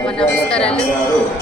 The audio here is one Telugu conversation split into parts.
నమస్కారాలు.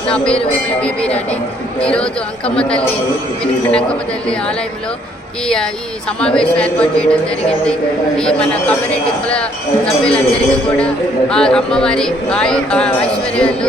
నా పేరు వేముల బేబీ రాణి. ఈరోజు అంకమ్మ తల్లి వెనుకండ అంకమ్మ తల్లి ఆలయంలో ఈ ఈ సమావేశం ఏర్పాటు చేయడం జరిగింది. ఈ మన కమ్యూనిటీ కుల సభ్యులందరికీ కూడా ఆ అమ్మవారి ఆ ఐశ్వర్యాలు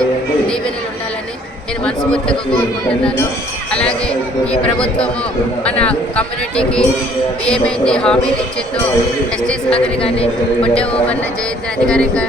దీవెనలు ఉండాలని నేను మనస్ఫూర్తిగా కోరుకుంటున్నాను. అలాగే ఈ ప్రభుత్వము మన కమ్యూనిటీకి ఏమైతే హామీలు ఇచ్చిందో ఎస్టీ సాధన కానీ పుట్టే ఓపెన్ జయంతి అధికారిగా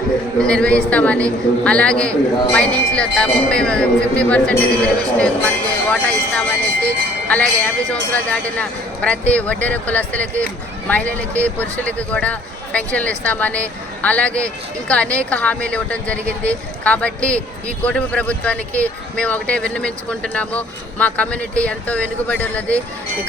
నిర్వహిస్తామని అలాగే మైనింగ్స్లో త- ముప్పై ఫిఫ్టీ పర్సెంట్ రిజర్వేషన్ మనకి ఓటా ఇస్తామనేసి అలాగే యాభై సంవత్సరాలు దాటిన ప్రతి వడ్డెర కులస్తులకి మహిళలకి పురుషులకి కూడా పెన్షన్లు ఇస్తామని అలాగే ఇంకా అనేక హామీలు ఇవ్వడం జరిగింది. కాబట్టి ఈ కుటుంబ ప్రభుత్వానికి మేము ఒకటే విన్నమించుకుంటున్నాము మా కమ్యూనిటీ ఎంతో వెనుకబడి ఉన్నది.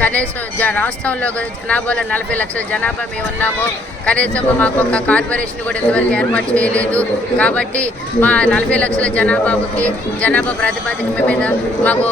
కనీసం జ రాష్ట్రంలో జనాభాలో నలభై లక్షల జనాభా మేము ఉన్నాము. కనీసం మాకు ఒక కార్పొరేషన్ కూడా ఇంతవరకు ఏర్పాటు చేయలేదు. కాబట్టి మా నలభై లక్షల జనాభాకి జనాభా ప్రాతిపదిక మీద మాకు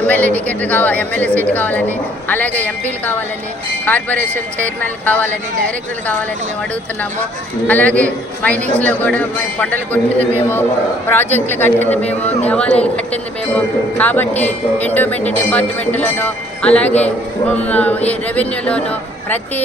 ఎమ్మెల్యే టికెట్ కావాలి ఎమ్మెల్యే సీట్ కావాలని అలాగే ఎంపీలు కావాలని కార్పొరేషన్ చైర్మన్ కావాలని డైరెక్టర్లు కావాలని మేము అడుగుతున్నాము. అలాగే మైనింగ్స్లో కూడా కొండలు కొట్టింది మేము ప్రాజెక్టులు కట్టింది మేము దేవాలయాలు కట్టింది మేము. కాబట్టి ఎండోమెంట్ డిపార్ట్మెంట్లోనూ అలాగే రెవెన్యూలోనూ ప్రతి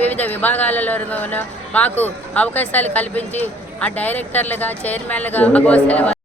వివిధ విభాగాలలోనూ మాకు అవకాశాలు కల్పించి ఆ డైరెక్టర్లుగా చైర్మన్లుగా అవకాశాలు